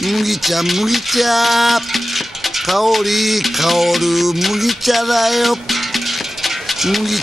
麦茶麦茶。香り香る麦茶だよ。麦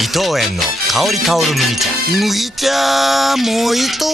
伊藤園の香り香る麦茶。麦茶もう伊藤